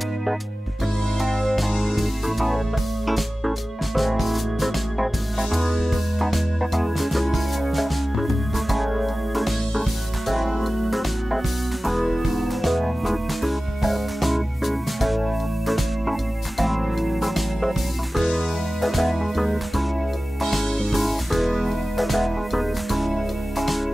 Thank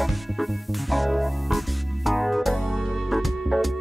Thank you.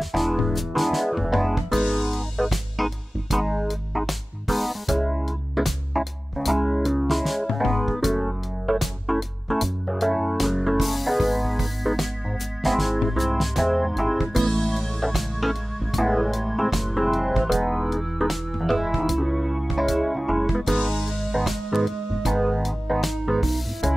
Música